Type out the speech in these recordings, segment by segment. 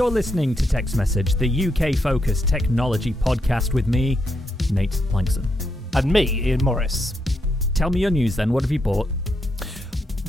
You're listening to Tech's Message, the UK focused technology podcast with me, Nate Lanxon. And me, Ian Morris. Tell me your news then. What have you bought?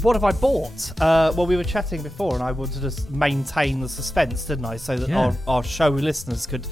What have I bought? Uh, well, we were chatting before, and I wanted to maintain the suspense, didn't I? So that Yeah. our, our show listeners could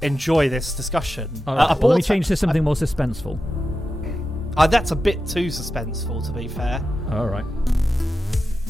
enjoy this discussion. Uh, right, I well, let me change to something more suspenseful. Uh, that's a bit too suspenseful, to be fair. All right.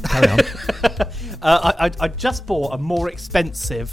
Carry on. Uh, I, I, I just bought a more expensive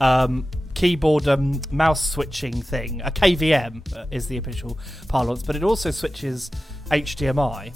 um, keyboard and mouse switching thing. A KVM uh, is the official parlance, but it also switches HDMI.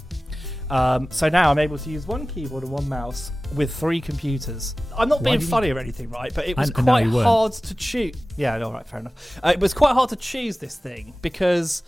Um, so now I'm able to use one keyboard and one mouse with three computers. I'm not Why being do you- funny or anything, right? But it was And- and now quite weren't. hard to choose. Yeah, all right, fair enough. Uh, it was quite hard to choose this thing because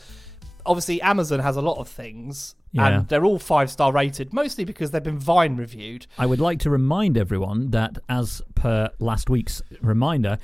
obviously Amazon has a lot of things. Yeah. And they're all five star rated, mostly because they've been Vine reviewed. I would like to remind everyone that, as per last week's reminder,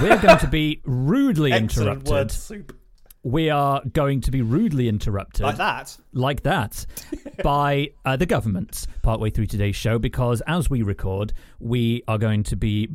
we're going to be rudely interrupted. word soup. We are going to be rudely interrupted. Like that. like that by uh, the government partway through today's show because as we record, we are going to be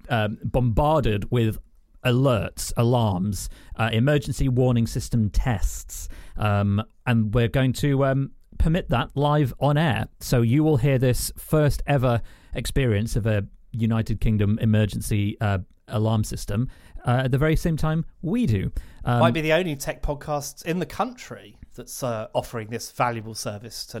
um, bombarded with alerts, alarms, uh, emergency warning system tests, um, and we're going to um, permit that live on air. So you will hear this first ever experience of a United Kingdom emergency uh, alarm system uh, at the very same time we do. Um, Might be the only tech podcast in the country that's uh, offering this valuable service to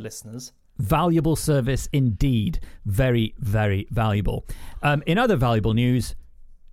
listeners. Valuable service indeed. Very, very valuable. Um, in other valuable news,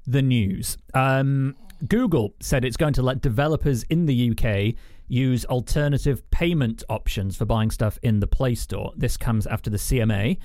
the news. Um, Google said it's going to let developers in the UK use alternative payment options for buying stuff in the Play Store. This comes after the CMA.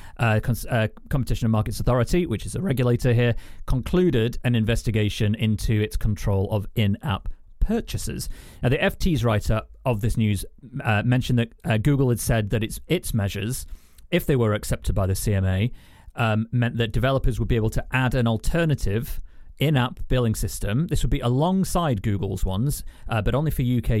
Uh, Cons- uh, Competition and Markets Authority, which is a regulator here, concluded an investigation into its control of in app purchases. Now, the FT's writer of this news uh, mentioned that uh, Google had said that its its measures, if they were accepted by the CMA, um, meant that developers would be able to add an alternative in-app billing system. This would be alongside Google's ones, uh, but only for UK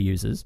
users.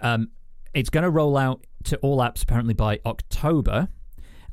Um, it's going to roll out to all apps apparently by October,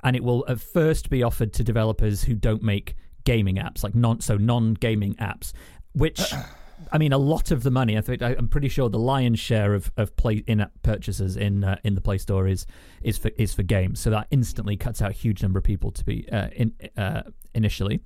and it will at first be offered to developers who don't make gaming apps, like non so non-gaming apps, which. I mean, a lot of the money. I think I'm pretty sure the lion's share of, of play in-app purchases in uh, in the Play Store is is for is for games. So that instantly cuts out a huge number of people to be uh, in uh, initially.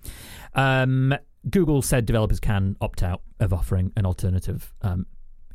Um, Google said developers can opt out of offering an alternative um,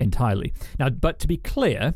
entirely. Now, but to be clear,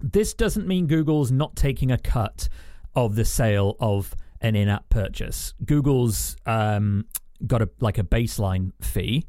this doesn't mean Google's not taking a cut of the sale of an in-app purchase. Google's um, got a like a baseline fee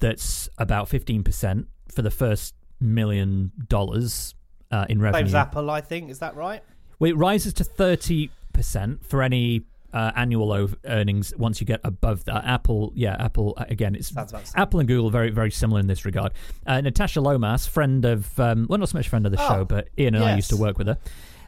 that's about fifteen percent for the first million dollars uh, in revenue. Apple, I think. Is that right? Well, it rises to thirty percent for any uh, annual ov- earnings once you get above that. Apple, yeah, Apple uh, again. It's Sounds about the same. Apple and Google very very similar in this regard. Uh, Natasha Lomas, friend of um, well, not so much friend of the Oh, show, but Ian and I used to work with her.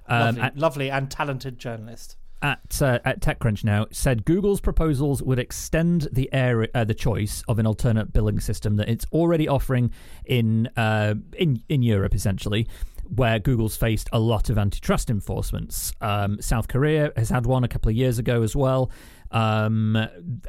Um, lovely, at, lovely and talented journalist. at uh, at TechCrunch now said Google's proposals would extend the area, uh, the choice of an alternate billing system that it's already offering in uh, in in Europe, essentially, where Google's faced a lot of antitrust enforcements. Um, South Korea has had one a couple of years ago as well, um,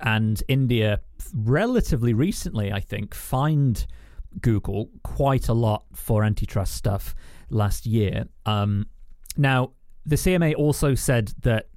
and India relatively recently, I think, fined Google quite a lot for antitrust stuff last year. Um, now, the CMA also said that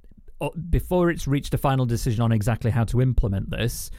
uh, before it's reached a final decision on exactly how to implement this,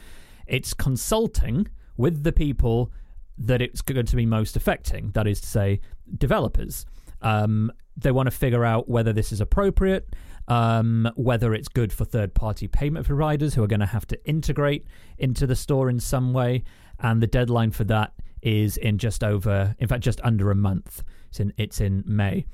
it's consulting with the people that it's going to be most affecting. That is to say, developers. Um, they want to figure out whether this is appropriate, um, whether it's good for third party payment providers who are going to have to integrate into the store in some way. And the deadline for that is in just over, in fact, just under a month. It's in, it's in May.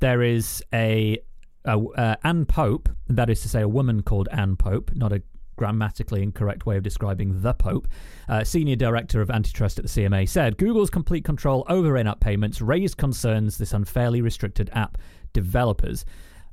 There is a uh, uh, Anne Pope, that is to say, a woman called Anne Pope, not a grammatically incorrect way of describing the Pope, uh, senior director of antitrust at the CMA, said Google's complete control over in app payments raised concerns this unfairly restricted app developers.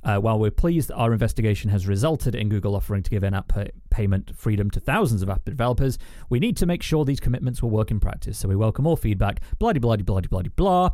Uh, while we're pleased that our investigation has resulted in Google offering to give in app pay- payment freedom to thousands of app developers, we need to make sure these commitments will work in practice. So we welcome all feedback. Bloody, bloody, bloody, bloody, blah.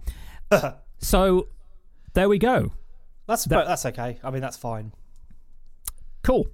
so there we go. That's That- that's okay. I mean, that's fine. Cool.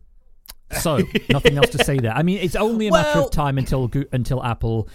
So nothing else to say there. I mean, it's only a matter of time until until Apple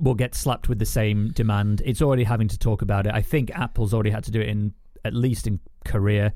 will get slapped with the same demand. It's already having to talk about it. I think Apple's already had to do it in at least in Korea.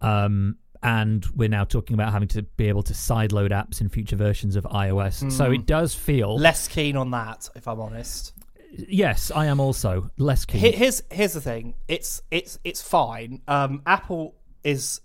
Um, and we're now talking about having to be able to sideload apps in future versions of iOS. So it does feel Less keen on that, if I'm honest. yes, I am also less keen. Here's here's the thing. It's it's it's fine. Um, Apple is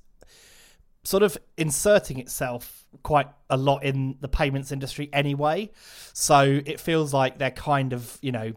sort of inserting itself quite a lot in the payments industry anyway. So it feels like they're kind of you know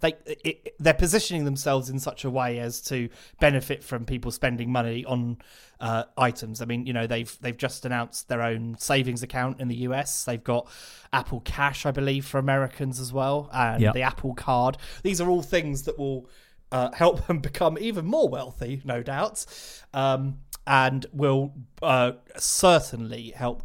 they it, they're positioning themselves in such a way as to benefit from people spending money on uh, items. I mean, you know, they've they've just announced their own savings account in the US. They've got Apple Cash, I believe, for Americans as well, and Yep. the Apple Card. These are all things that will uh, help them become even more wealthy, no doubt, um, and will uh, certainly help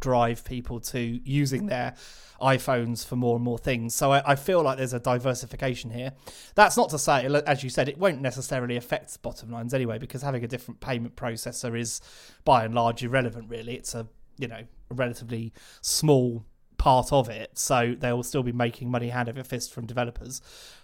drive people to using their iPhones for more and more things. So I, I feel like there's a diversification here. That's not to say, as you said, it won't necessarily affect bottom lines anyway, because having a different payment processor is by and large irrelevant. Really, it's a you know a relatively small part of it, so they will still be making money hand over fist from developers.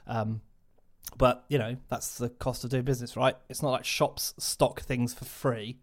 Um, but you know that's the cost of doing business, right? It's not like shops stock things for free.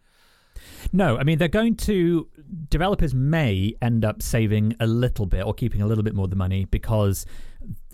No, I mean they're going to developers may end up saving a little bit or keeping a little bit more of the money because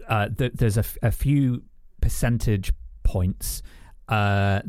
uh, th- there's a, f- a few percentage points uh,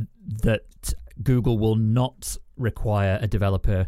that Google will not require a developer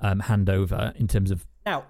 um, handover in terms of Now,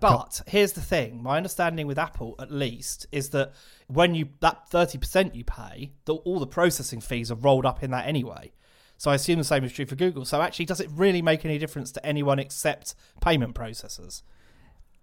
but here's the thing: my understanding with Apple, at least, is that when you that thirty percent you pay, the, all the processing fees are rolled up in that anyway. So I assume the same is true for Google. So actually, does it really make any difference to anyone except payment processors?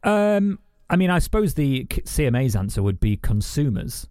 Um, I mean, I suppose the CMA's answer would be consumers,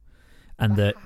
and that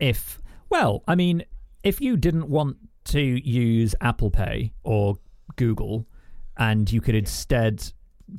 if well, I mean, if you didn't want to use Apple Pay or Google, and you could instead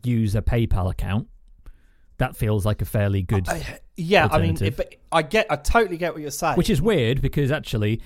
use a PayPal account, that feels like a fairly good. I- yeah, I mean, it, but I get, I totally get what you're saying. which is weird because actually.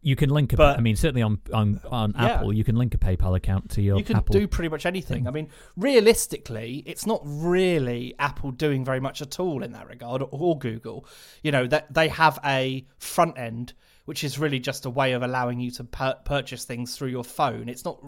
You can link a. But- I mean, certainly on on, on Yeah. Apple, you can link a PayPal account to your you can Apple. do pretty much anything. I mean, realistically, it's not really Apple doing very much at all in that regard, or, or Google. You know that they have a front end which is really just a way of allowing you to pur- purchase things through your phone. It's not.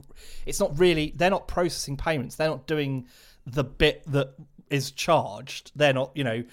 It's not really. They're not processing payments. They're not doing the bit that is charged. They're not. You know.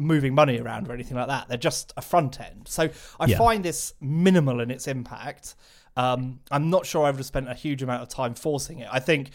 Moving money around or anything like that. They're just a front end. So I Yeah. find this minimal in its impact. Um, I'm not sure I would have spent a huge amount of time forcing it. I think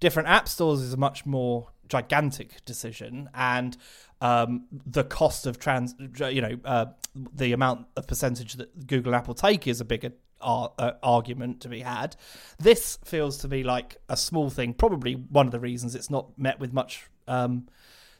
different app stores is a much more gigantic decision, and um, the cost of trans, you know, uh, the amount of percentage that Google and Apple take is a bigger ar- uh, argument to be had. This feels to me like a small thing. Probably one of the reasons it's not met with much. Um,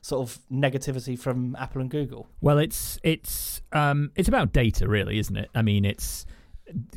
Sort of negativity from Apple and Google. Well, it's it's um it's about data, really, isn't it? I mean, it's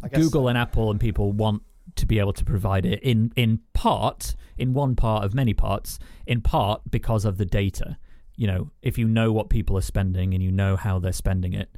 I Google so. and Apple and people want to be able to provide it in in part, in one part of many parts, in part because of the data. You know, if you know what people are spending and you know how they're spending it,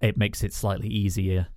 it makes it slightly easier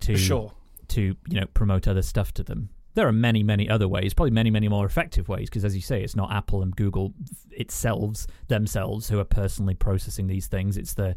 to sure. to you know promote other stuff to them. There are many, many other ways, probably many, many more effective ways, because as you say, it's not Apple and Google itself themselves who are personally processing these things. It's the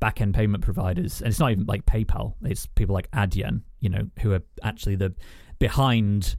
back end payment providers, and it's not even like PayPal. It's people like Adyen, you know, who are actually the behind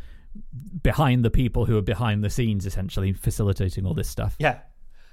behind the people who are behind the scenes, essentially facilitating all this stuff. Yeah.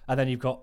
And then you've got,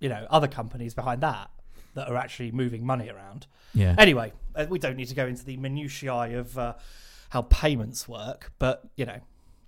you know, other companies behind that that are actually moving money around. Yeah. Anyway, uh, we don't need to go into the minutiae of uh, how payments work, but, you know,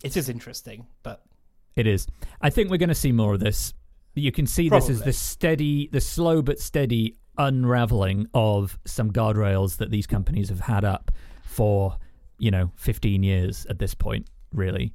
it is interesting. But It is. I think we're going to see more of this. You can see this as the steady, the slow but steady unraveling of some guardrails that these companies have had up for, you know, 15 years at this point. really,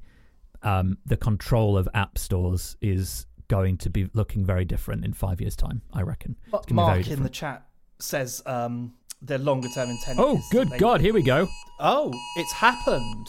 um, the control of app stores is going to be looking very different in five years' time. I reckon. Ma- It's gonna be very Mark in the chat says um, their longer term intent. Oh, good they- God! Here we go. Oh, it's happened.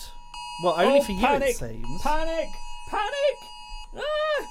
Well, only Oh, for you it seems. Panic! Panic! Ah!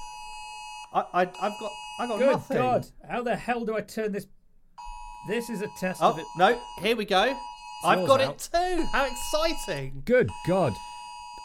I, I, I've got, I've got Good nothing. God! How the hell do I turn this? This is a test Oh of it. no! Here we go. I've got out. it too. How exciting! Good God!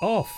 Off.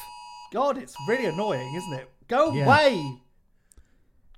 God, it's really annoying, isn't it? Go Yeah. away.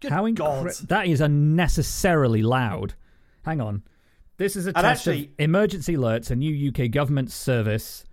Good How God! that is unnecessarily loud. Hang on. This is a And test actually- of emergency alerts, a new UK government service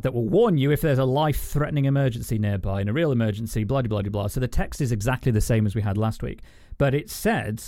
that will warn you if there's a life-threatening emergency nearby, in a real emergency, blah blah blah blah. So the text is exactly the same as we had last week, but it said.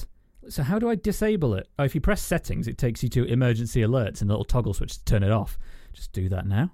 So how do I disable it? Oh, if you press settings, it takes you to emergency alerts and a little toggle switch to turn it off. Just do that now.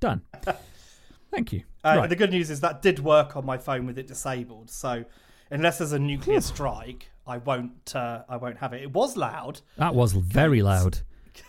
Done. Thank you. Uh, right. The good news is that did work on my phone with it disabled. So unless there's a nuclear strike, I won't. Uh, I won't have it. It was loud. That was very loud.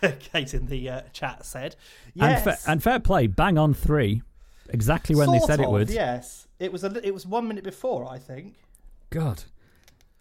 Kate in the uh, chat said. And, Yes. fa- and fair play, bang on three, exactly when they Sort said it would. Yes, it was. A, it was one minute before, I think. God.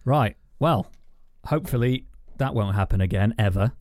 Right. Well, hopefully that won't happen again ever.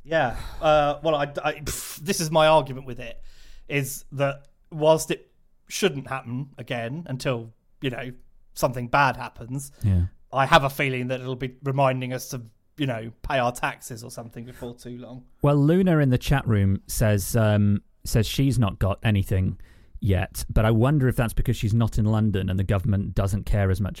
Yeah. Uh, well, I, I- pff, this is my argument with it is that whilst it shouldn't happen again until you know something bad happens, Yeah. I have a feeling that it'll be reminding us to you know pay our taxes or something before too long. Well, Luna in the chat room says um, says she's not got anything yet, but I wonder if that's because she's not in London and the government doesn't care as much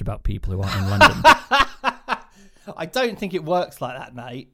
about people who aren't in London. I don't think it works like that, mate.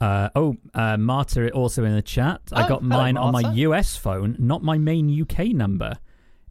Uh, oh, uh, Marta also in the chat. I Oh, got hello, mine on my US phone, not my main UK number.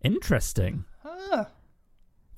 Interesting. Ah,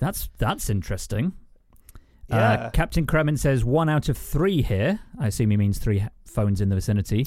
That's that's interesting. yeah. Uh, Captain Kremen says one out of three here. I assume he means three phones in the vicinity.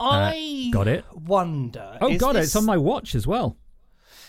I got it. Wonder. Oh, got it. It's on my watch as well.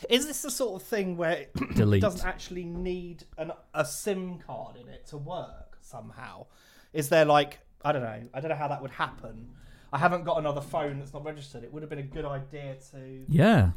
Is this the sort of thing where it doesn't actually need an, a SIM card in it to work somehow? Is there like I don't know. I don't know how that would happen. I haven't got another phone that's not registered. It would have been a good idea to Yeah.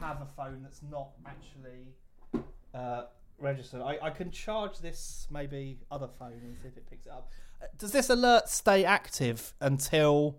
have a phone that's not actually uh, registered. I, I can charge this maybe other phone and see if it picks it up. Uh, Does this alert stay active until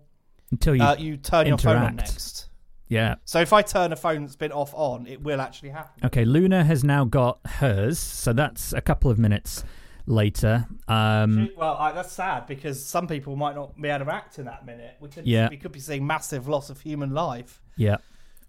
Until you. uh, you turn your phone on interact. next? yeah. So if I turn a phone that's been off on, it will actually happen. Okay. Luna has now got hers, so that's a couple of minutes later. Um, Well, I, that's sad because some people might not be able to act in that minute. We could, Yeah. we could be seeing massive loss of human life. yeah.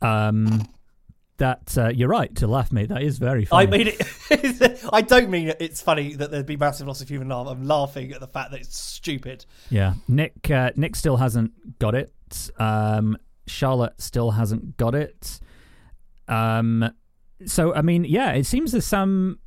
Um, that uh, you're right to laugh, mate. That is very funny. I mean, it, I don't mean it- it's funny that there'd be massive loss of human life. I'm laughing at the fact that it's stupid. Yeah, Nick. Uh, Nick still hasn't got it. Um, Charlotte still hasn't got it. Um, so I mean, yeah, it seems there's some.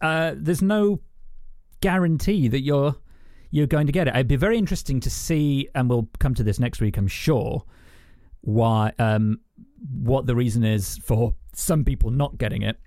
Uh, there's no guarantee that you're you're going to get it. It'd be very interesting to see, and we'll come to this next week, I'm sure. Why? Um, what the reason is for some people not getting it.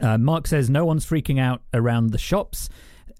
Uh, Mark says no one's freaking out around the shops.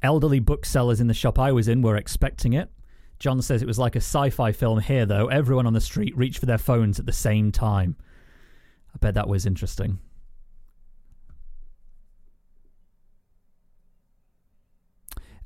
Elderly booksellers in the shop I was in were expecting it. John says it was like a sci fi film here, though. Everyone on the street reached for their phones at the same time. I bet that was interesting.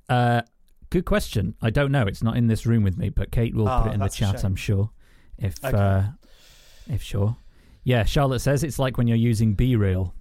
Uh, good question. I don't know. It's not in this room with me, but Kate will Ah, put it in the chat. I'm sure. If, Okay. uh, if sure. Yeah, Charlotte says it's like when you're using BeReal.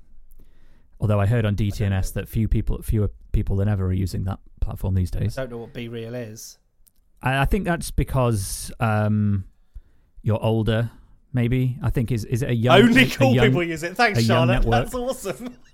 Although I heard on DTNS that few people, fewer people than ever are using that platform these days. I don't know what BeReal is. I, I think that's because um, you're older. Maybe I think is is it a young Only cool young- people use it. Thanks, Charlotte. That's awesome.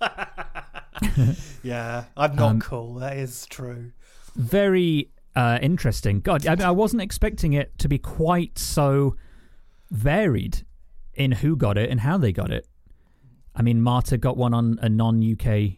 yeah, I'm not Um, cool. That is true. very uh, interesting. God, I, I wasn't expecting it to be quite so varied in who got it and how they got it. I mean, Marta got one on a non-UK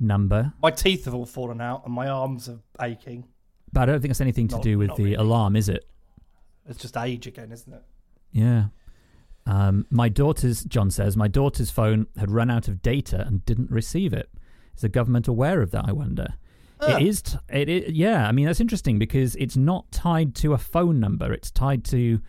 number, My teeth have all fallen out and my arms are aching. but I don't think it's anything to Not- do with not the really. alarm, is it? It's just age again, isn't it? Yeah. Um, my daughter's, John says, my daughter's phone had run out of data and didn't receive it. Is the government aware of that? I wonder. Ah. It is. T- it, it. Yeah. I mean, that's interesting because it's not tied to a phone number. It's tied to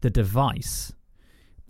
the device.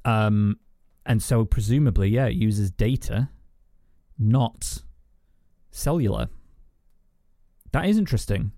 Um, and so presumably, yeah, it uses data, not cellular. That is interesting.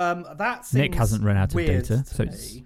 Um, that Nick hasn't run out of data, so It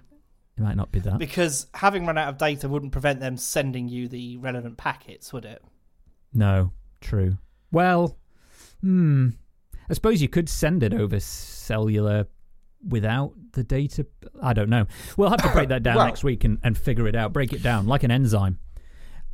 might not be that. because having run out of data wouldn't prevent them sending you the relevant packets, would it? No, true. Well, hmm. I suppose you could send it over cellular without the data. I don't know. We'll have to break that down Well- next week and, and figure it out. Break it down like an enzyme.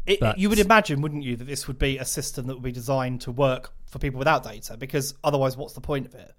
It, But- you would imagine, wouldn't you, that this would be a system that would be designed to work for people without data? Because otherwise, what's the point of it?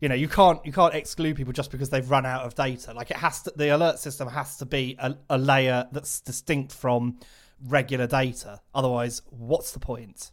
You know, you can't you can't exclude people just because they've run out of data. Like it has to, the alert system has to be a, a layer that's distinct from regular data. Otherwise, what's the point?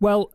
Well,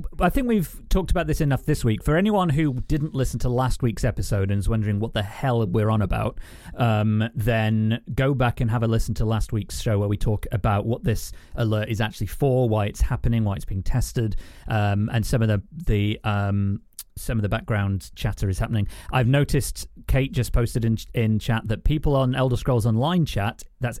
I think we've talked about this enough this week. For anyone who didn't listen to last week's episode and is wondering what the hell we're on about, um, then go back and have a listen to last week's show where we talk about what this alert is actually for, why it's happening, why it's being tested, um, and some of the the um, some of the background chatter is happening. I've noticed Kate just posted in in chat that people on Elder Scrolls Online chat, that's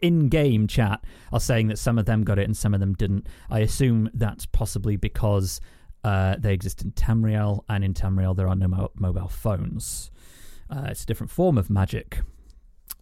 in-game chat, are saying that some of them got it and some of them didn't. I assume that's possibly because uh, they exist in Tamriel, and in Tamriel there are no mo- mobile phones. Uh, it's a different form of magic.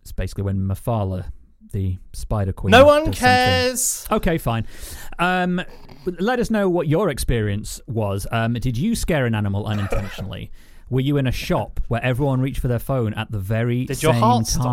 It's basically when Mephala, the Spider Queen, no one does something. cares. Okay, fine. Um, let us know what your experience was. Um, did you scare an animal unintentionally? Were you in a shop where everyone reached for their phone at the very Did same your heart stop?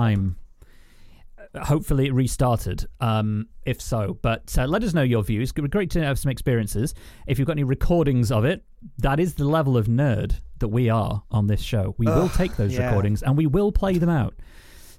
Hopefully, it restarted. Um, if so, but uh, let us know your views. It would be great to have some experiences. If you've got any recordings of it, that is the level of nerd that we are on this show. We will take those yeah. recordings and we will play them out.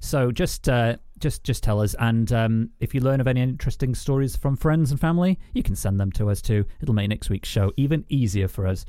So just uh, just just tell us, and um, if you learn of any interesting stories from friends and family, you can send them to us too. It'll make next week's show even easier for us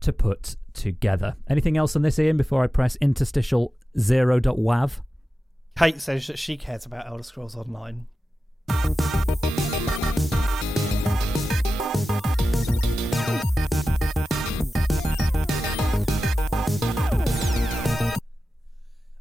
to put together. Anything else on this, Ian? Before I press interstitial zero dot wav. Kate says that she cares about Elder Scrolls Online.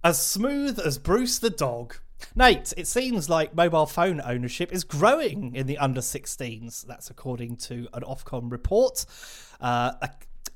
As smooth as Bruce the dog. Nate, it seems like mobile phone ownership is growing in the under 16s. That's according to an Ofcom report. Uh, a-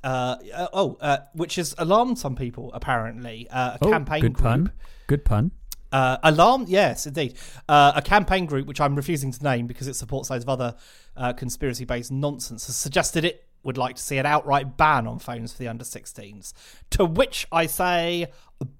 uh, uh, oh, uh, which has alarmed some people, apparently. Uh, a Oh, campaign good group pun. Good pun. Uh, Alarm, yes, indeed. Uh, a campaign group, which I'm refusing to name because it supports loads of other uh, conspiracy based nonsense, has suggested it would like to see an outright ban on phones for the under 16s. To which I say.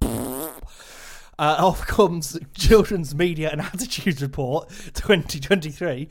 Uh, Ofcom's Children's Media and Attitude Report 2023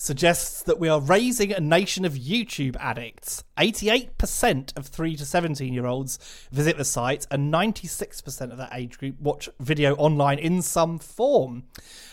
suggests that we are raising a nation of YouTube addicts. 88% of 3 to 17 year olds visit the site, and 96% of that age group watch video online in some form.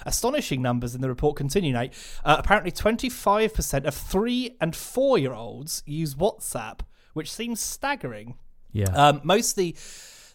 Astonishing numbers in the report continue, Nate. Uh, apparently, 25% of 3 and 4 year olds use WhatsApp, which seems staggering. Yeah. Um, mostly,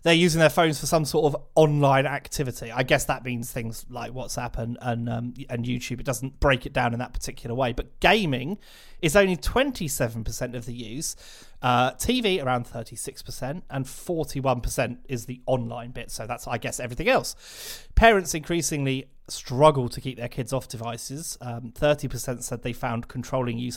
they're using their phones for some sort of online activity. I guess that means things like WhatsApp and and um, and YouTube. It doesn't break it down in that particular way. But gaming is only twenty seven percent of the use. Uh, TV around thirty six percent, and forty one percent is the online bit. So that's I guess everything else. Parents increasingly struggle to keep their kids off devices. Um, Thirty percent said they found controlling use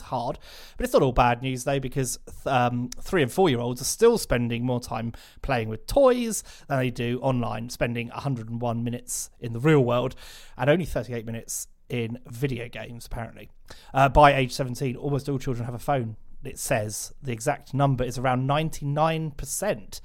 hard, but it's not all bad news though because um, three and four year olds are still spending more time playing with toys than they do online, spending 101 minutes in the real world and only 38 minutes in video games. Apparently, uh, by age 17, almost all children have a phone. It says the exact number is around 99%.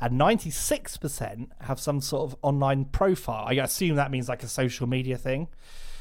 And 96% have some sort of online profile. I assume that means like a social media thing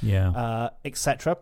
yeah. uh, etc.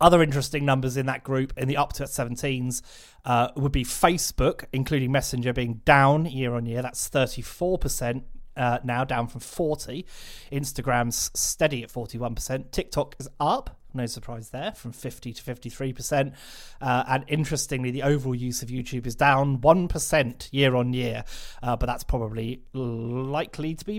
Other interesting numbers in that group in the up to 17s uh, would be Facebook, including Messenger, being down year on year. That's 34% uh, now, down from 40. Instagram's steady at 41%. TikTok is up. No surprise there, from 50 to 53%. Uh, and interestingly, the overall use of YouTube is down 1% year on year. Uh, but that's probably likely to be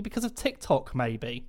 because of TikTok, maybe.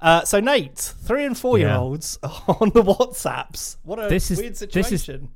Uh, so Nate, three and four year olds on the WhatsApps. What a This is- weird this is- situation.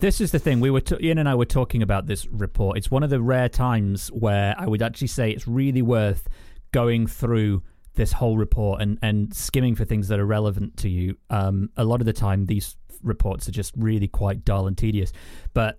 This is the thing. We were t- Ian and I were talking about this report. It's one of the rare times where I would actually say it's really worth going through this whole report and and skimming for things that are relevant to you, um, a lot of the time these reports are just really quite dull and tedious. But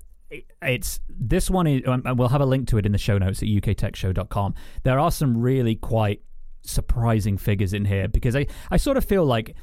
it's this one is, and we'll have a link to it in the show notes at uktechshow.com. There are some really quite surprising figures in here because I, I sort of feel like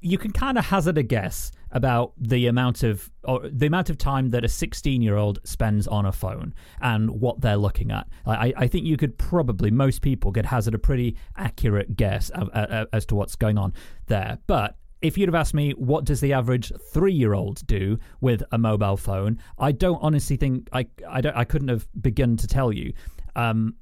you can kind of hazard a guess about the amount of or the amount of time that a 16 year old spends on a phone and what they're looking at. I, I think you could probably most people could hazard a pretty accurate guess of, uh, as to what's going on there. But if you'd have asked me what does the average three-year-old do with a mobile phone, I don't honestly think I I, don't, I couldn't have begun to tell you, um,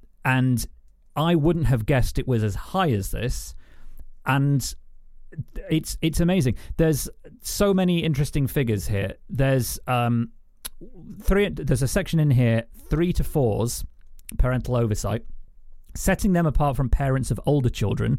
and I wouldn't have guessed it was as high as this, and it's it's amazing. There's so many interesting figures here. There's um three. There's a section in here three to fours parental oversight, setting them apart from parents of older children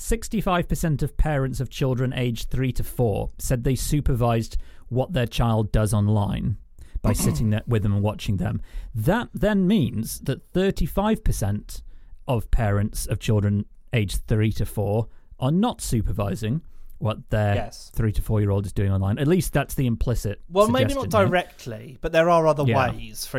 65% of parents of children aged 3 to 4 said they supervised what their child does online by sitting there with them and watching them. That then means that 35% of parents of children aged 3 to 4 are not supervising what their Yes. three to four year old is doing online. At least that's the implicit. Well, maybe not directly, but there are other Yeah. ways. For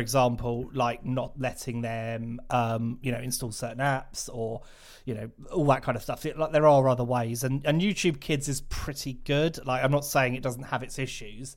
example, like not letting them, um, you know, install certain apps or, you know, all that kind of stuff. It- Like there are other ways, and and YouTube Kids is pretty good. Like I'm not saying it doesn't have its issues,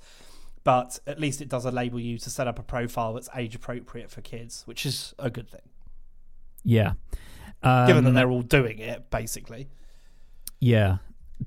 but at least it does enable you to set up a profile that's age appropriate for kids, which is a good thing, Yeah. Um, given that they're all doing it basically. Yeah.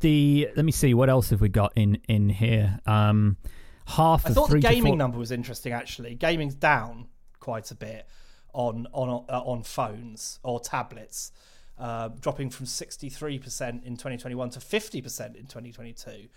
The let me see what else have we got in in here. Um, half I thought the gaming four- number was interesting. Actually, gaming's down quite a bit on on uh, on phones or tablets, uh, dropping from sixty three percent in twenty twenty one to fifty percent in twenty twenty two.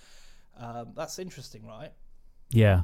Um, that's interesting, right? Yeah.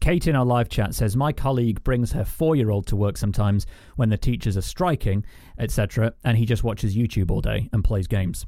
Kate in our live chat says my colleague brings her four-year-old to work sometimes when the teachers are striking, etc., and he just watches YouTube all day and plays games.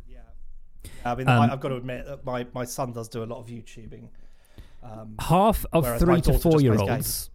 I mean, Um, I, I've got to admit that my, my son does do a lot of YouTubing. Um, Half of three to four-year-olds.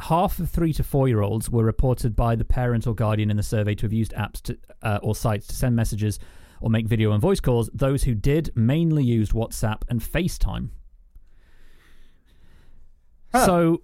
Half of three to four-year-olds were reported by the parent or guardian in the survey to have used apps to, uh, or sites to send messages or make video and voice calls. Those who did mainly used WhatsApp and FaceTime. Huh. So,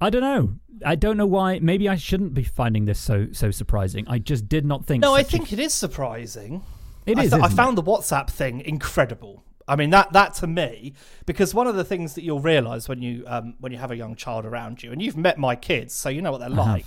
I don't know. I don't know why. Maybe I shouldn't be finding this so so surprising. I just did not think. no, I such a- think it is surprising. It I, is. th- I found the WhatsApp thing incredible. I mean that that to me because one of the things that you'll realise when you um, when you have a young child around you and you've met my kids so you know what they're like.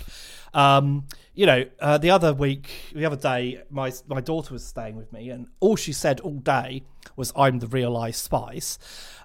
Um, you know, uh, the other week, the other day, my my daughter was staying with me, and all she said all day was, "I'm the real Ice Spice,"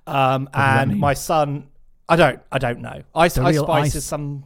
um, and my son, I don't, I don't know. Ice, Ice Spice Ice- is some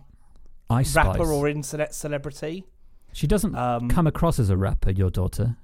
Ice rapper Spice. or internet celebrity. She doesn't Um, come across as a rapper. Your daughter.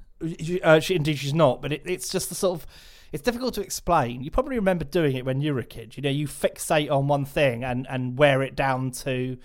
Uh, she, indeed, she's not. But it, it's just the sort of. It's difficult to explain. You probably remember doing it when you were a kid. You know, you fixate on one thing and and wear it down to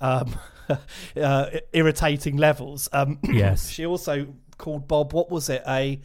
um, uh, irritating levels. Um, Yes. she also called Bob. What was it? A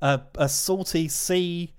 a, a salty sea.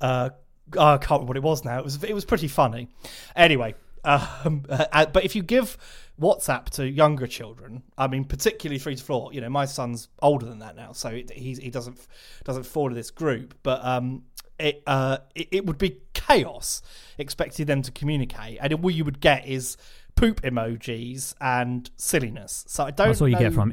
Uh, I can't remember what it was now. It was it was pretty funny. Anyway, um, uh, but if you give WhatsApp to younger children, I mean, particularly three to four, you know, my son's older than that now, so it, he's, he doesn't doesn't fall to this group. But um, it, uh, it it would be chaos expecting them to communicate, and all you would get is poop emojis and silliness. So I don't. Know. That's all you get from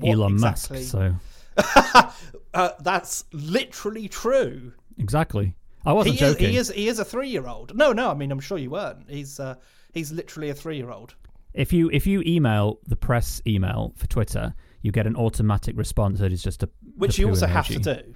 Elon exactly, Musk. So uh, that's literally true. exactly. I wasn't He is, joking. he is he is a three year old. No, no, I mean I'm sure you weren't. He's uh, he's literally a three year old. If you if you email the press email for Twitter, you get an automatic response that is just a Which you also have to do.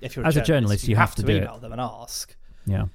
If you're As a journalist, you have to to, do it. email them and ask. Yeah.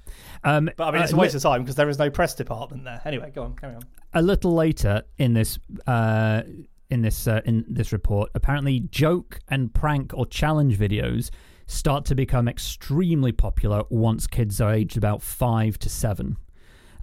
Um, But I mean, it's uh, a waste of time because there is no press department there. Anyway, go on, carry on. a little later in this uh, in this uh, in this report, apparently joke and prank or challenge videos start to become extremely popular once kids are aged about five to seven.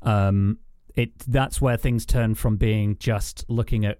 Um, it that's where things turn from being just looking at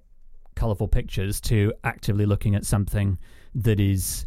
colorful pictures to actively looking at something that is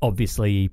obviously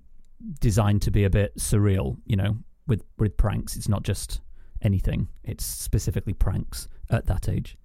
designed to be a bit surreal. You know, with with pranks, it's not just anything; it's specifically pranks at that age.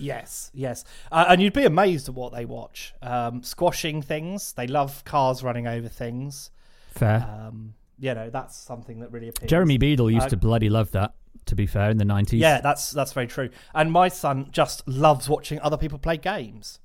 Yes, yes, uh, and you'd be amazed at what they watch. Um, squashing things, they love cars running over things. Fair. Um, you know, that's something that really appeals. Jeremy Beadle used uh, to bloody love that. To be fair, in the nineties. Yeah, that's that's very true. And my son just loves watching other people play games.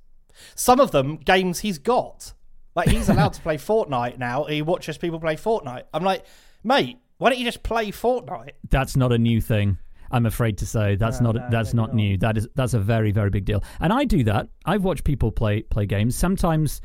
Some of them games he's got. Like he's allowed to play Fortnite now. He watches people play Fortnite. I'm like, mate, why don't you just play Fortnite? that's not a new thing. I'm afraid to say that's No, not no, that's not not. new. That is that's a very very big deal. And I do that. I've watched people play play games. Sometimes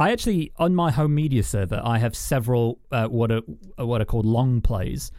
I actually on my home media server I have several uh, what are what are called long plays,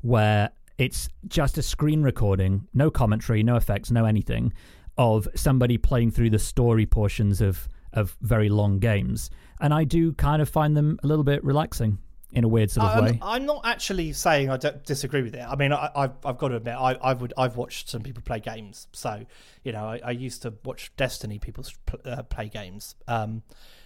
where it's just a screen recording, no commentary, no effects, no anything, of somebody playing through the story portions of of very long games. And I do kind of find them a little bit relaxing in a weird sort of I'm, way. I'm not actually saying I don't disagree with it. I mean, I, I've, I've got to admit, I, I would, I've watched some people play games. So, you know, I, I used to watch Destiny people uh, play games. Um,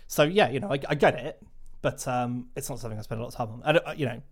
so yeah, you know, I, I get it, but um, it's not something I spend a lot of time on. And uh, you know,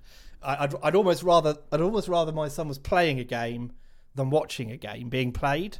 I, I'd, I'd almost rather, I'd almost rather my son was playing a game than watching a game being played.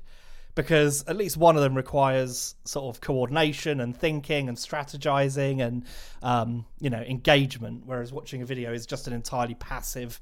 Because at least one of them requires sort of coordination and thinking and strategizing and um, you know engagement, whereas watching a video is just an entirely passive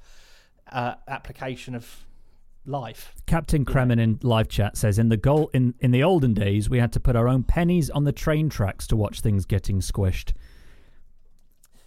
uh, application of life. Captain Kremen in live chat says in the goal in, in the olden days we had to put our own pennies on the train tracks to watch things getting squished.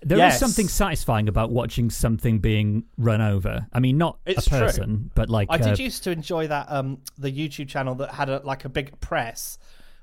There is Yes. something satisfying about watching something being run over. I mean, not It's a true. person, but like I uh, did used to enjoy that um, the YouTube channel that had a, like a big press,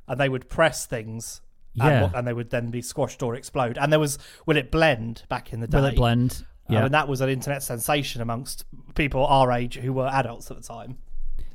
and they would press things. Yeah. And, and they would then be squashed or explode. And there was Will It Blend back in the day. will it blend? Uh, Yeah, and that was an internet sensation amongst people our age who were adults at the time.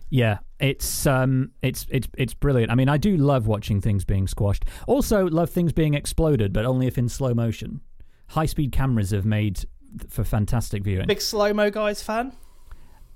yeah. It's um, it's it's it's brilliant. I mean, I do love watching things being squashed. Also, love things being exploded, but only if in slow motion. High speed cameras have made for fantastic viewing. Big slow mo guys fan.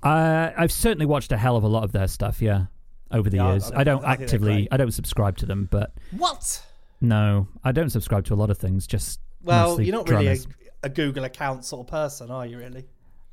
Uh, I've certainly watched a hell of a lot of their stuff. Yeah, over the Yeah, years. I I, don't they're actively. I don't subscribe to them, but What? no, I don't subscribe to a lot of things. Just Well, you're not really a, Google account sort of person, are you? Really?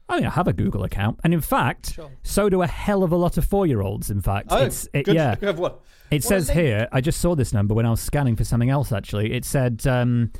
I mean, I have a Google account, and in fact, Sure. so do a hell of a lot of four-year-olds. In fact, it's it, Oh, good. yeah. Good. It What says a here. I just saw this number when I was scanning for something else. Actually, it said. Um,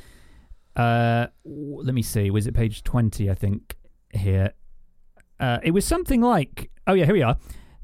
uh, let me see. Was it page twenty? I think here. Uh, it was something like. Oh yeah, here we are.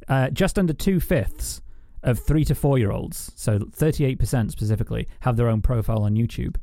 Uh, just under two fifths of three to four year olds, so thirty-eight percent specifically, have their own profile on YouTube.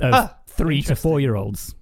Of Ah, three to four year olds.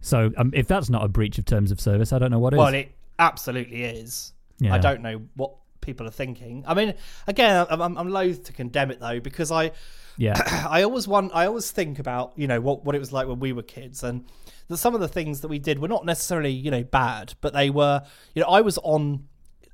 So um, if that's not a breach of terms of service, I don't know what is. Well, it absolutely is. Yeah. I don't know what people are thinking. I mean, again, I'm, I'm, I'm loath to condemn it though because I, yeah, I always want, I always think about you know what what it was like when we were kids, and that some of the things that we did were not necessarily you know bad, but they were you know I was on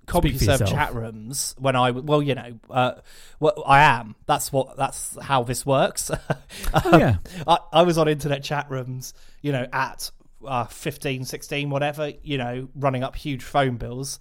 CompuServe chat rooms when I well you know uh, well, I am that's what that's how this works. Oh, yeah. I, I was on internet chat rooms, you know, at uh, 15, 16, whatever, you know, running up huge phone bills.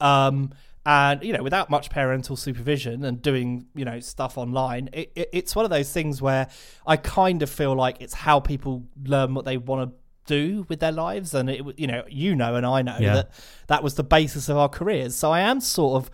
Um, and, you know, without much parental supervision and doing, you know, stuff online, it, it, it's one of those things where I kind of feel like it's how people learn what they want to do with their lives. And, it, you know, you know, and I know Yeah. that that was the basis of our careers. So I am sort of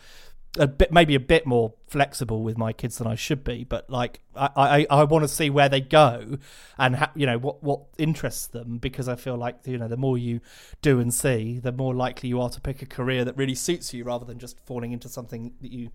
a bit maybe a bit more flexible with my kids than I should be, but like I I, I want to see where they go and ha- you know what what interests them because I feel like you know the more you do and see, the more likely you are to pick a career that really suits you rather than just falling into something that you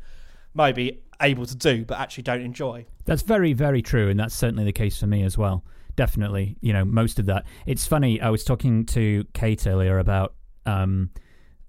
might be able to do but actually don't enjoy. That's very, very true, and that's certainly the case for me as well. Definitely, you know, most of that. It's funny. I was talking to Kate earlier about um,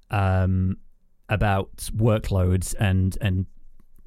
um, about workloads and and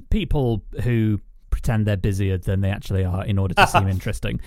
people who pretend they're busier than they actually are in order to seem interesting.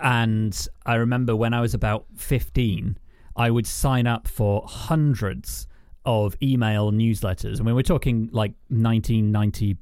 And I remember when I was about fifteen, I would sign up for hundreds of email newsletters. I mean, we're talking like 1990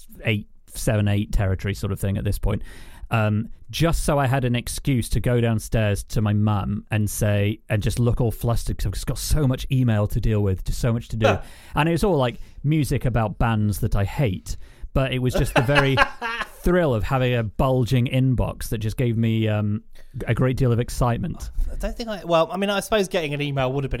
eight, seven, eight territory sort of thing at this point. Um, just so I had an excuse to go downstairs to my mum and say, and just look all flustered because I've just got so much email to deal with, just so much to do. and it was all like music about bands that I hate, but it was just the very thrill of having a bulging inbox that just gave me um, a great deal of excitement. I don't think I. Well, I mean, I suppose getting an email would have been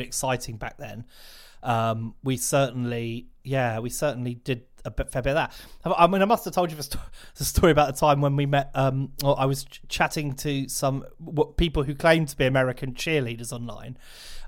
exciting back then. Um, we certainly, yeah, we certainly did a bit, fair bit of that. I mean, I must have told you the, sto- the story about the time when we met. Um, or I was ch- chatting to some people who claimed to be American cheerleaders online,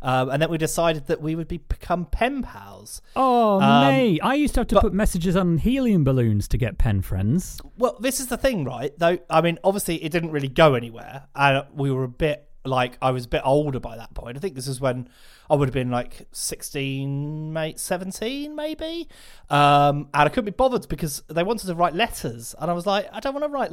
um, and then we decided that we would be become pen pals. Oh, Um, mate. I used to have to but- put messages on helium balloons to get pen friends. Well, this is the thing, right? Though, I mean, obviously, it didn't really go anywhere, and we were a bit like I was a bit older by that point. I think this is when I would have been like sixteen, mate, seventeen, maybe. Um, and I couldn't be bothered because they wanted to write letters, and I was like, I don't want to write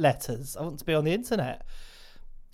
letters. I want to be on the internet.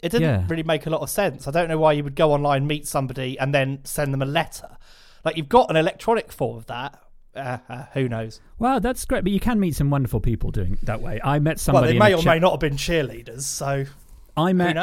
It didn't Yeah. really make a lot of sense. I don't know why you would go online, meet somebody, and then send them a letter. Like you've got an electronic form of that. Uh, uh, who knows? Well, that's great. But you can meet some wonderful people doing it that way. I met Well, somebody. they may or chat- may not have been cheerleaders. So I met?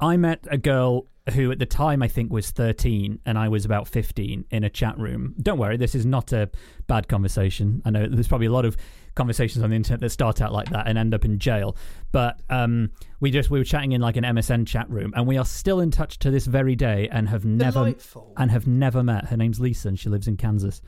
I met a girl who at the time I think was 13 and I was about 15 in a chat room. Don't worry, this is not a bad conversation. I know there's probably a lot of conversations on the internet that start out like that and end up in jail. But um, we just we were chatting in like an MSN chat room and we are still in touch to this very day and have never Delightful. and have never met. Her name's Lisa and she lives in Kansas.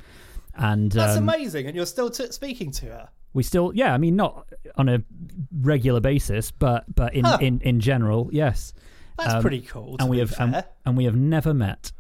And That's um, amazing, and you're still t- speaking to her. We still yeah, I mean not on a regular basis, but but in Huh. in, in general, yes. That's Um, pretty cool. And we have and, and we have never met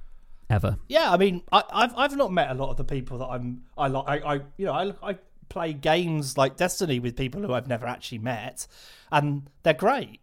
ever. yeah, I mean, I, I've I've not met a lot of the people that I'm I like. I, I you know I I play games like Destiny with people who I've never actually met, and they're great.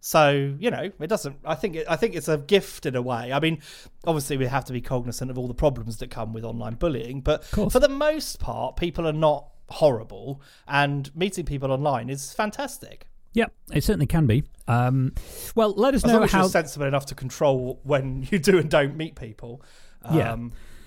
So you know, it doesn't. I think it, I think it's a gift in a way. I mean, obviously we have to be cognizant of all the problems that come with online bullying, but for the most part, people are not horrible, and meeting people online is fantastic. Yeah, it certainly can be. Um, well, let us As know long as how. you're sensible enough to control when you do and don't meet people. Um, Yeah.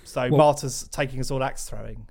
So Well- Marta's taking us all axe throwing.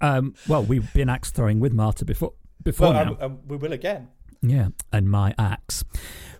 Um, well, we've been axe throwing with Marta before. Before Well, now. um, um, we will again. Yeah, and my axe.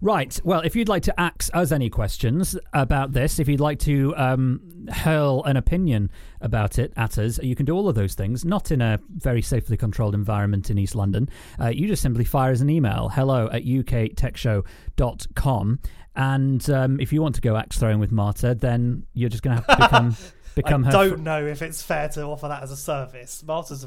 Right. Well, if you'd like to axe us any questions about this, if you'd like to um, hurl an opinion about it at us, you can do all of those things, not in a very safely controlled environment in East London. Uh, you just simply fire us an email hello at uktechshow.com. And um, if you want to go axe throwing with Marta, then you're just going to have to become. Become I don't fr- know if it's fair to offer that as a service. Marta's a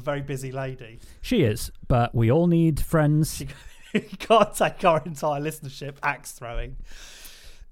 very busy lady. She is, but we all need friends. She you can't take our entire listenership axe throwing.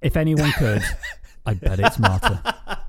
If anyone could, I bet it's Marta.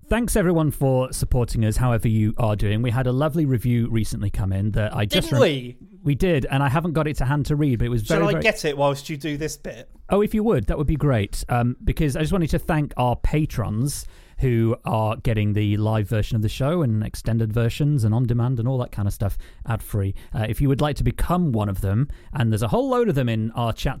Thanks everyone for supporting us, however you are doing. We had a lovely review recently come in that I just Didn't we? we did, and I haven't got it to hand to read, but it was very. Shall I very... get it whilst you do this bit? Oh, if you would, that would be great. Um, because I just wanted to thank our patrons who are getting the live version of the show and extended versions and on demand and all that kind of stuff ad free. Uh, if you would like to become one of them, and there's a whole load of them in our chat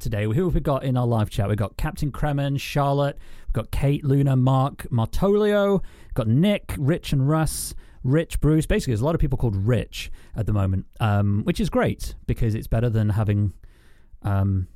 today. Who have we got in our live chat? We've got Captain Kremen, Charlotte, we've got Kate, Luna, Mark, Martolio, got Nick, Rich, and Russ. Rich, Bruce. Basically, there's a lot of people called Rich at the moment, um, which is great because it's better than having. Um,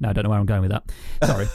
no, I don't know where I'm going with that. Sorry.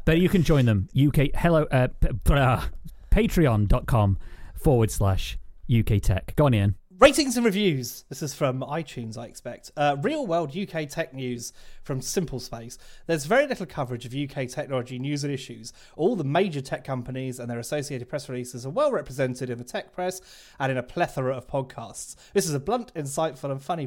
but you can join them. UK hello uh, p- uh, patreon.com forward slash UK Tech. Go on, Ian. Ratings and reviews. This is from iTunes, I expect. Uh, Real world UK tech news from Simple Space. There's very little coverage of UK technology news and issues. All the major tech companies and their associated press releases are well represented in the tech press and in a plethora of podcasts. This is a blunt, insightful, and funny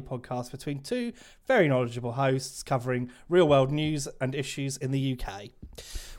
podcast between two very knowledgeable hosts covering real world news and issues in the UK.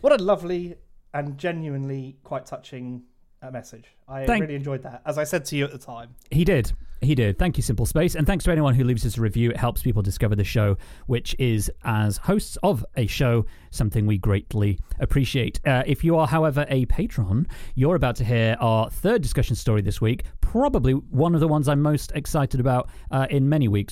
What a lovely and genuinely quite touching uh, message. I Thank- really enjoyed that, as I said to you at the time. He did. He did. Thank you, Simple Space. And thanks to anyone who leaves us a review. It helps people discover the show, which is, as hosts of a show, something we greatly appreciate. Uh, if you are, however, a patron, you're about to hear our third discussion story this week. Probably one of the ones I'm most excited about uh, in many weeks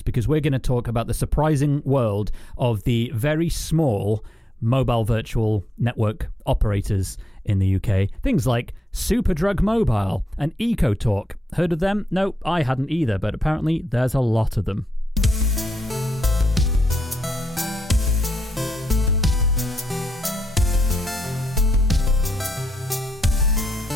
because we're going to talk about the surprising world of the very small mobile virtual network operators in the UK. Things like Superdrug Mobile and EcoTalk. Heard of them? No, I hadn't either, but apparently there's a lot of them.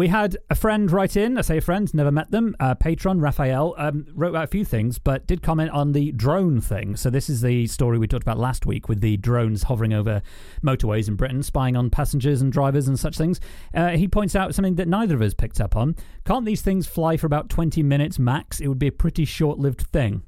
We had a friend write in. I say a friend, never met them. Uh, patron Raphael um, wrote about a few things, but did comment on the drone thing. So this is the story we talked about last week with the drones hovering over motorways in Britain, spying on passengers and drivers and such things. Uh, he points out something that neither of us picked up on. Can't these things fly for about twenty minutes max? It would be a pretty short-lived thing.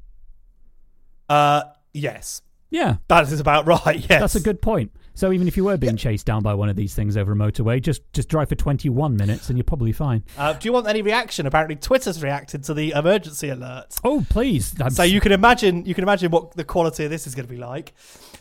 Uh, yes, Yeah, that is about right. Yes, that's a good point. So even if you were being chased down by one of these things over a motorway, just just drive for 21 minutes and you're probably fine. Uh, do you want any reaction? Apparently, Twitter's reacted to the emergency alert. Oh, please. I'm So you can imagine, you can imagine what the quality of this is going to be like.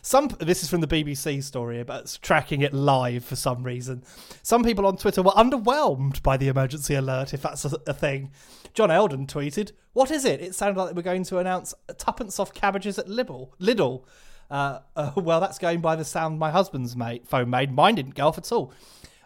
Some, this is from the BBC story about tracking it live for some reason. Some people on Twitter were underwhelmed by the emergency alert, if that's a, a thing. John Eldon tweeted, "What is it? It sounded like we're going to announce tuppence off cabbages at Lidl." Lidl. Uh, uh, well, that's going by the sound my husband's mate, phone made. Mine didn't go off at all.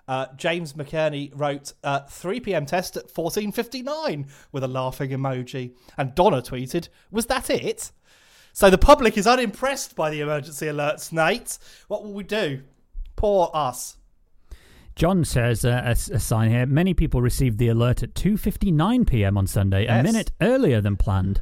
Uh, James McKerney wrote uh, 3 p.m. test at 14:59 with a laughing emoji, and Donna tweeted, "Was that it?" So the public is unimpressed by the emergency alerts, Nate. What will we do? Poor us. John says uh, a, a sign here. Many people received the alert at 2:59 p.m. on Sunday, a minute earlier than planned.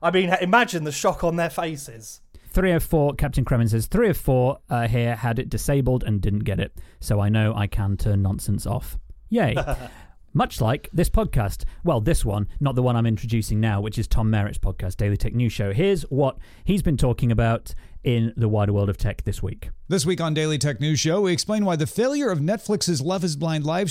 I mean, imagine the shock on their faces. 304, Captain Kremen says, Three 304 uh, here had it disabled and didn't get it, so I know I can turn nonsense off. Yay. Much like this podcast. Well, this one, not the one I'm introducing now, which is Tom Merritt's podcast, Daily Tech News Show. Here's what he's been talking about in the wider world of tech this week. This week on Daily Tech News Show, we explain why the failure of Netflix's Love is Blind live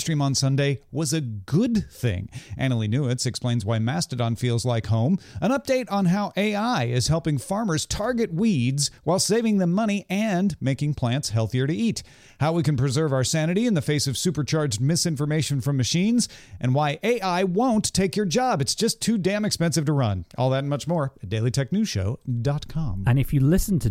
stream on Sunday was a good thing. Annalee Newitz explains why Mastodon feels like home, an update on how AI is helping farmers target weeds while saving them money and making plants healthier to eat, how we can preserve our sanity in the face of supercharged misinformation from machines, and why AI won't take your job. It's just too damn expensive to run. All that and much more at dailytechnewsshow.com. And if you listen to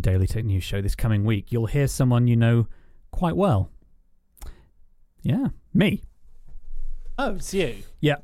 Daily Tech News Show this coming week, you'll hear someone you know quite well. Yeah, me. Oh, it's you. Yeah,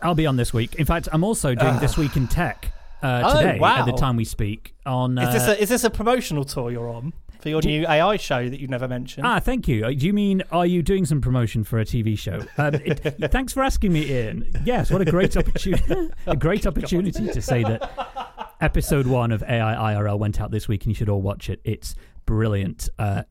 I'll be on this week. In fact, I'm also doing This Week in Tech uh, Oh, today at the time we speak. On Is this uh, a is this a promotional tour you're on for your new AI show that you've never mentioned? Ah, thank you. Uh, Do you mean are you doing some promotion for a TV show? Um, it, thanks for asking me, Ian. Yes, what a great opportunity! a great opportunity to say that episode one of AI IRL went out this week, and you should all watch it. It's brilliant. Uh,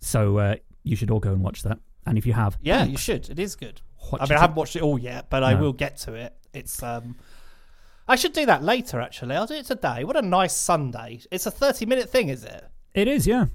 so uh, you should all go and watch that. And if you have, yeah, you should. It is good. Watch I mean. I haven't watched it all yet, but I will get to it. It's um, I should do that later. Actually, I'll do it today. What a nice Sunday! It's a thirty-minute thing, is it? It is, yeah.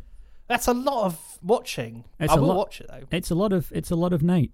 That's a lot of watching. It's I a will lot- watch it though. It's a lot of it's a lot of Nate.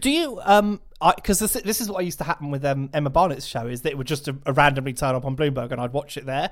Do you um? Because this this is what used to happen with um, Emma Barnett's show is that it would just uh, randomly turn up on Bloomberg and I'd watch it there.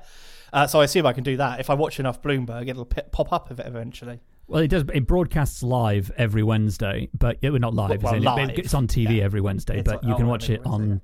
Uh, so I assume I can do that. If I watch enough Bloomberg, it'll p- pop up of it eventually. Well, it does. It broadcasts live every Wednesday, but it, well, not live. Well, in, live, It, it's on TV yeah. every Wednesday, It's but on- you can oh, watch it on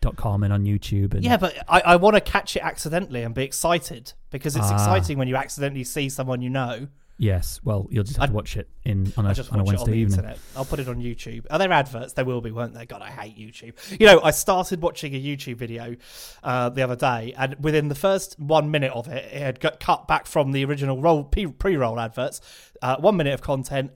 .com and on YouTube. And Yeah, but I, I want to catch it accidentally and be excited because it's Ah. exciting when you accidentally see someone you know. yes, well, you'll just have to watch it in on a, I just on a it on Wednesday evening. internet. I'll put it on YouTube. Are there adverts? There will be, won't there? God, I hate YouTube. You know, I started watching a YouTube video uh, the other day, and within the first one minute of it, it had got cut back from the original roll pre-roll adverts. Uh, one minute of content,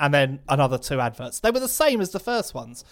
and then another two adverts. They were the same as the first ones.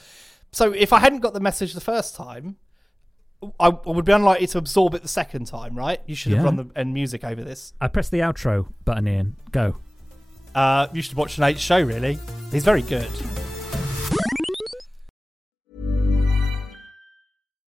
So if I hadn't got the message the first time, I I would be unlikely to absorb it the second time, right? You should have Yeah. run the end music over this. I press the outro button, Ian. Go. Uh, you should watch Nate's show. Really, he's very good.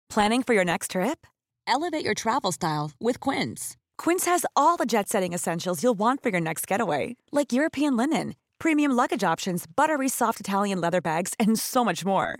Planning for your next trip? Elevate your travel style with Quince. Quince has all the jet setting essentials you'll want for your next getaway, like European linen, premium luggage options, buttery soft Italian leather bags, and so much more.